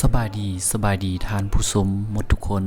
สบายดีสบายดีทานผู้ชมหมดทุกคน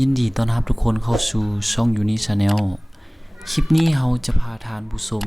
ยินดีต้อนรับทุกคนเข้าสู่ช่องยูนิชาแนลคลิปนี้เราจะพาทานผู้ชม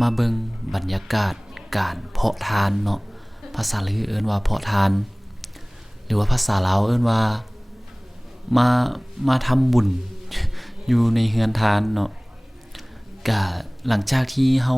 มาเบิงบรรยากาศการเพาะทานเนาะภาษาลือเอิ้นว่าเพาะทาน หรือว่าภาษาลาวเอิ้นว่ามามาทำบุญอยู่ในเฮือนทานเนาะกะหลังจากที่เฮา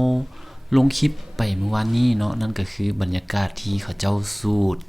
ลงคลิปไปเมื่อวานนี้เนาะนั่นก็คือบรรยากาศที่เขาเจ้าสูตร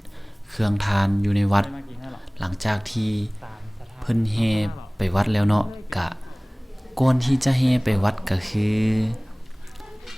เครื่องทานอยู่ในวัด หลังจากที่เพิ่นเฮไปวัดแล้วเนาะกะก่อนที่จะเฮไปวัดก็คือ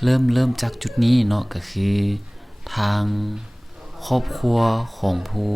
เริ่มเริ่มจากจุดนี้เนาะก็คือ ทางครอบครัวของผู้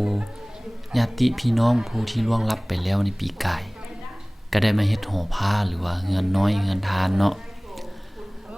ญาติพี่น้องผู้ที่ล่วงลับไปแล้วในปีกาย ก็ได้มาเฮ็ดหอผ้าหรือว่าเฮือนน้อยเฮือนทานเนาะ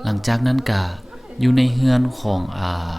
หลังจากนั้นก็อยู่ในเฮือนของอ่า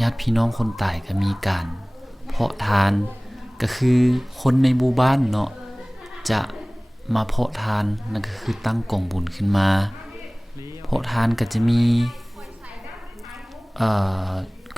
ญาติพี่น้องคนตายก็มีการ เพาะทาน ก็คือคนในหมู่บ้านเนาะจะมาเพาะทานนั่นก็คือตั้งกองบุญขึ้นมา เพาะทานก็จะมีเ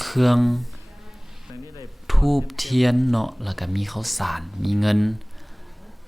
เครื่องทูบเทียนเนาะแล้วก็มีข้าวสารมีเงิน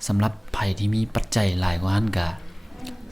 สำหรับไผที่มีปัจจัยหลายกว่านั้นก็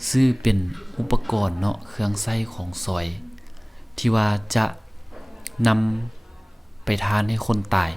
ซื้อเป็นอุปกรณ์เนาะเครื่องใช้ของซอย ที่ว่าจะนำไปทานให้คนตาย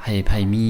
ไผไผมี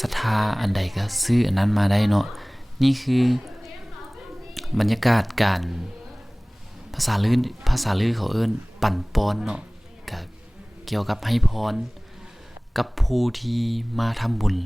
ศรัทธาอันใดก็ซื้ออันนั้นมาได้เนาะนี่คือบรรยากาศการภาษาลื่นภาษาลือเขาเอิ้นปั่นปอนเนาะก็เกี่ยวกับให้พรกับผู้ที่มาทำบุญ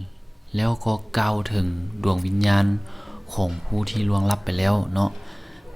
แล้วก็กล่าวถึงดวงวิญญาณของผู้ที่ล่วงลับไปแล้วเนาะ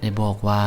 ได้บอกว่า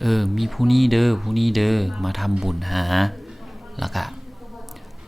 เออ มีผู้นี้เด้อผู้นี้เด้อมาทำบุญหาแล้วก็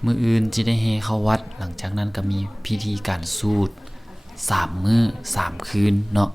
มืออื่นจะได้เฮเข้าวัด หลังจากนั้นก็มีพิธีการสูตรสามมือ้อสามคืนเนาะ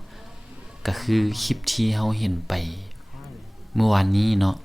ก็คือคลิปที่เฮาเห็นไปเมื่อวานนี้เนาะ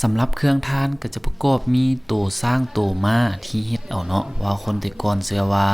สำหรับเครื่องทานก็จะประกอบมีตัวสร้างตัวมาที่เฮ็ดเอาเนาะว่าคนแต่ก่อนเชื่อว่า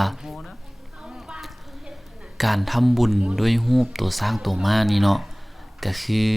การทำบุญด้วยรูปตัวสร้างตัวมานี่เนาะก็คือ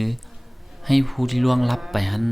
ให้ผู้ที่ล่วงลับไปหัน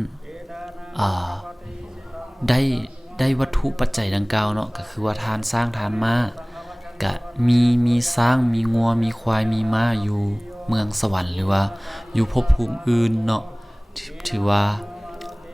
อ่าได้ ได้วัตถุปัจจัยดังกล่าวเนาะก็คือว่าทานสร้างทานมาก็มีมีสร้างมีงัวมีควายมีม้าอยู่เมืองสวรรค์หรือว่าอยู่ภพภูมิอื่นเนาะถือว่า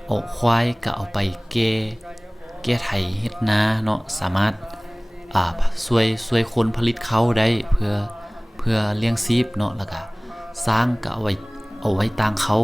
เอาควายก็เอาไปเกเกไถเฮ็ดนาเนาะสามารถอ่าช่วยช่วยคนผลิตเขาได้เพื่อเพื่อเลี้ยงชีพเนาะแล้วก็สร้างก็เอาไว้เอาไว้ตางเขา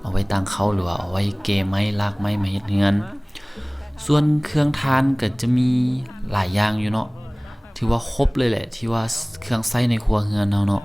เอาไว้ตังเขาหรือว่าเอาไว้เกไม้ลากไม้มาเฮ็ดเฮือน ส่วนเครื่องทานก็จะมีหลายอย่างอยู่เนาะถือว่าครบเลยแหละ ที่ว่าเครื่องใช้ในครัวเฮือนเฮาเนาะ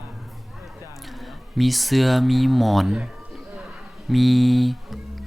มีเสื้อมีหมอน มี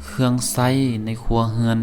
เครื่องใช้ในครัวเฮือน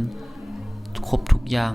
ครบทุกอย่าง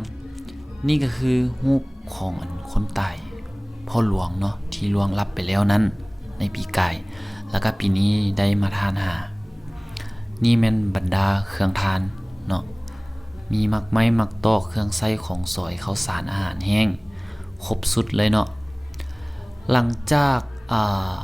นี่ก็คือรูปของคนตายพ่อหลวงเนาะที่ล่วงลับไปแล้วนั้น ในปีกาย แล้วก็ปีนี้ได้มาทานหา นี่แม่นบรรดาเครื่องทานเนาะ มีมักไม้มักตอกเครื่องใส้ของสอยข้าวสารอาหารแห้งครบสุดเลยเนาะหลังจากา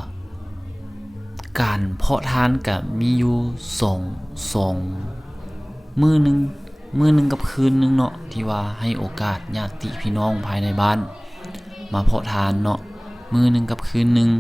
การเพาะทานกับมีอยู่สองสองมือหนึ่งมือหนึ่งกับคืนหนึ่งเนาะที่ว่าให้โอกาสญาติพี่น้องภายในบ้าน มาเพาะทานเนาะมือหนึ่งกับคืนหนึ่ง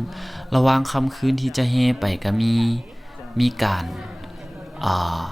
ระหว่างค่ำคืนที่จะเฮไปก็มีมีการอ่า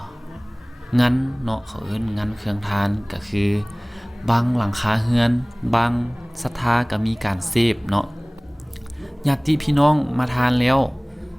งานเนาะเขาเอิ้นงานเครื่องทานก็คือบางหลังคาเฮือน บางศรัทธาก็มีการเสพเนาะญาติพี่น้องมาทานแล้ว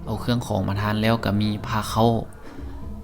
เอาเครื่องของมาทานแล้วก็มีพาเข้า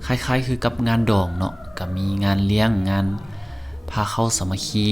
คล้ายๆ คือกับงานดองเนาะก็มีงานเลี้ยงงานพาเข้าสมัคคี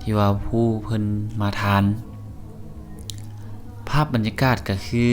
ที่ว่าผู้เพิ่นมาทาน ภาพบรรยากาศก็คือ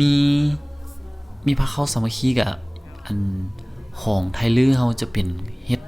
มีมีพาเข้าสมัคคีกับอัน ของไทยลื้อเฮาจะเป็นเฮ็ด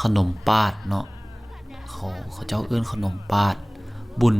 ขนมปาดเนาะเขาเขาเจ้าเอื้นขนมปาด บุญ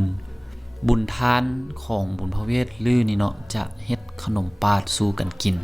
บุญทานของบุญพระเวทลื้อนี่เนาะจะเฮ็ดขนมปาดสู้กันกิน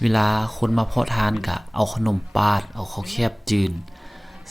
เวลาคนมาเพาะทานกะเอาขนมปาด เอาข้าวแคบจืน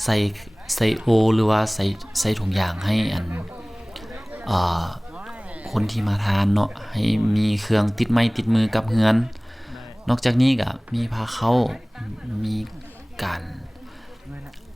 ใส่ใส่โอหรือว่าใส่ใส่ถุงยางให้อันอคนที่มาทานเนาะให้มีเครื่องติดไม้ติดมือกับเฮือน นอกจากนี้ก็มีพาเขามีการ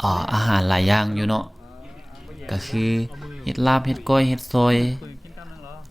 อาอาหารหลายอย่างอยู่เนาะก็คือเฮ็ดลาบเฮ็ดก้อยเฮ็ดซอย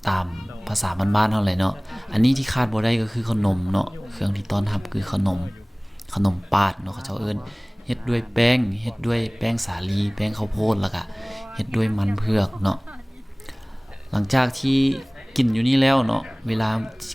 ตามภาษาบ้านๆเฮาเลยเนาะอันนี้ที่ขาดบ่ได้ก็คือขนมเนาะเครื่องที่ต้อนรับคือขนม ขนมปาดเนาะเขาเจ้าเอิ้นเฮ็ดด้วยแป้งเฮ็ดด้วยแป้งสาลี แป้งข้าวโพดแล้วก็เฮ็ดด้วยมันเผือกเนาะหลังจากที่กินอยู่นี่แล้วเนาะเวลา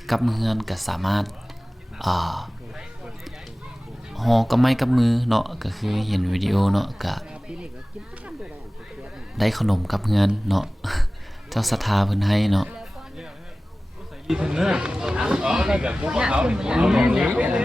กลับเฮือนก็สามารถ อ่าห่อกับไม้กับมือเนาะก็คือเห็นวิดีโอเนาะก็ได้ขนมกับเฮือนเนาะเจ้าศรัทธาเพิ่นให้เนาะ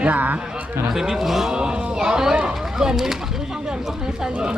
อย่าเดือนหนึงหรือสองเดือนก็ให้ใส่ลีน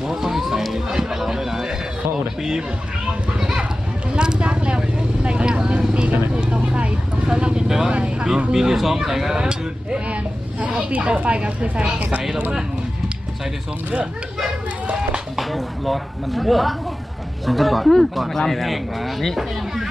บอกว่าเขาไม่ใส่ตลอดเลยนะเขาเอาปีบหล่างจากแล้วรายงานหนึ่งปีก็คือต้อง ใส่ต้องใส่ลีนแต่ว่าใส่ปีปีที่สองใส่ก็ได้คือแมนแล้วก็ปีต่อไปก็คือใส่แค่ใส่แล้วมันใส่ได้สองเดือนมันจะรอดมันฉันก็กอดกอดลำแห้งนะนี่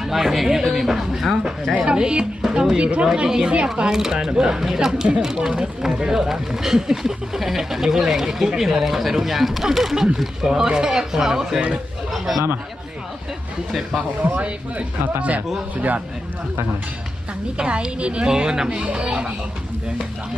ไล่แห้งนี่ตัวนี้มันเอ้าใช่ต้องคิดต้องคิดเท่าไหร่เทียบกันตายหนึ่งตับนี่ต้องคิดอยู่แรงจะกินนี่เลยใส่ดุงยางกอดกอดกอดใส่มามาใส่เป่าเอาตั้งแซ่เลยบสุดยอดตั้งเลย ต่างนี้ก็ได้นี่นี่โอ้นำแดงดัง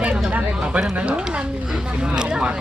เร่งดังเอาไปทางไหนนู้นนั่นนั่นหวาน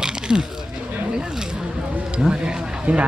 กินได้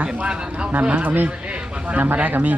น้ำมันก็มีน้ำมาได้ก็มี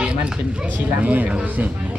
ดีมันเป็นชีลังนี่ดูสินี่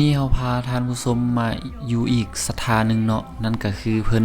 นี่เฮาพาทานผู้ชมมาอยู่อีกสถานหนึ่งเนาะนั่นก็คือเพิ่น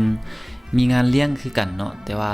มีงานเลี้ยงคือกันเนาะแต่ว่า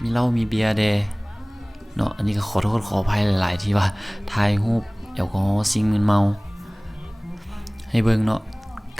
มีเหล้ามีเบียร์แดเนาะอันนี้ก็ขอโทษขออภัยหลาย ๆ ที่ว่าถ่ายรูปแอลกอฮอล์สิ่งมึนเมา ให้เบิ่งเนาะ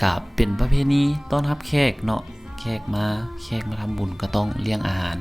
กับเป็นประเพณีต้อนรับแขกเนาะแขกมาแขกมาทำบุญก็ต้องเลี้ยงอาหาร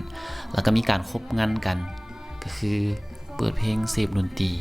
แล้วก็มีการคบงานกัน ก็คือเปิดเพลงเสพดนตรี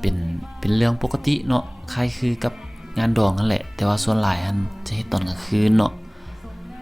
เป็นเป็นเรื่องปกติเนาะ คล้ายคือกับงานดองนั่นแหละ แต่ว่าส่วนหลายอันจะเฮ็ดตอนกลางคืนเนาะ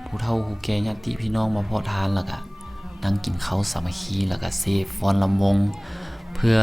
ผู้เฒ่าผู้แก่ญาติพี่น้องมาพอทานแล้วก็นั่งกินข้าวสามัคคีแล้วก็เซฟฟอนลำวง เพื่อ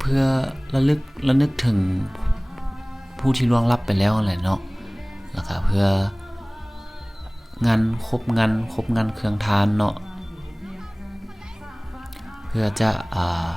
เพื่อระลึกระนึกถึงผู้ที่ล่วงลับไปแล้วแหละเนาะแล้วก็เพื่องานครบงานครบงานเครื่องทานเนาะเพื่อจะอ่า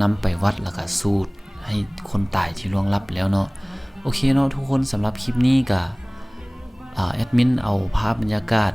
นำไปวัดแล้วก็สูตรให้คนตายที่ล่วงลับแล้วเนาะโอเคเนาะทุกคนสำหรับคลิปนี้ก็แอดมินเอาภาพบรรยากาศ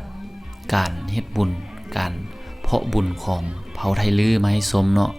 การเฮ็ดบุญ การเพาะบุญของเผ่าไทยลือมาให้ชมเนาะ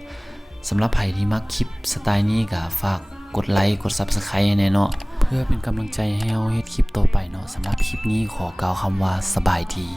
สำหรับใครที่มักคลิปสไตล์นี้ก็ฝากกดไลค์กด Subscribe ให้แน่เนาะเพื่อเป็นกำลังใจให้เราเฮ็ดคลิปต่อไปเนาะสำหรับคลิปนี้ขอกล่าวคำว่าสบายดี